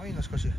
かしかし。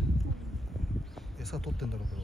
餌取ってんだろうけど。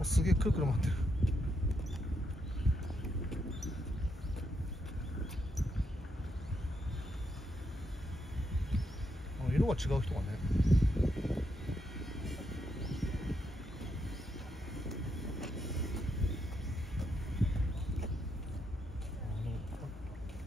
おすげえくるくる回ってる。色が違う人がね。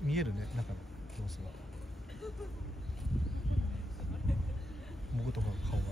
見えるね中の様子が。モグとかの顔が。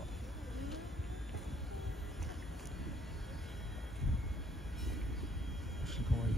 星かわい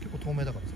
結構透明だからさ。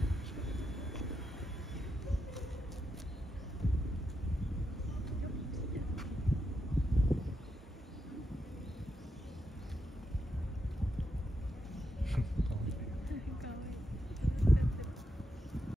かわいい